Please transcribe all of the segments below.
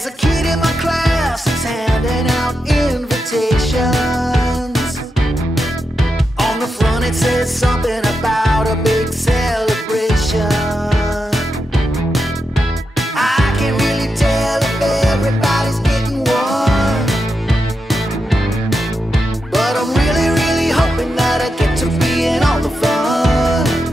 There's a kid in my class handing out invitations. On the front it says something about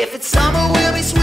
If it's summer, we'll be swimming.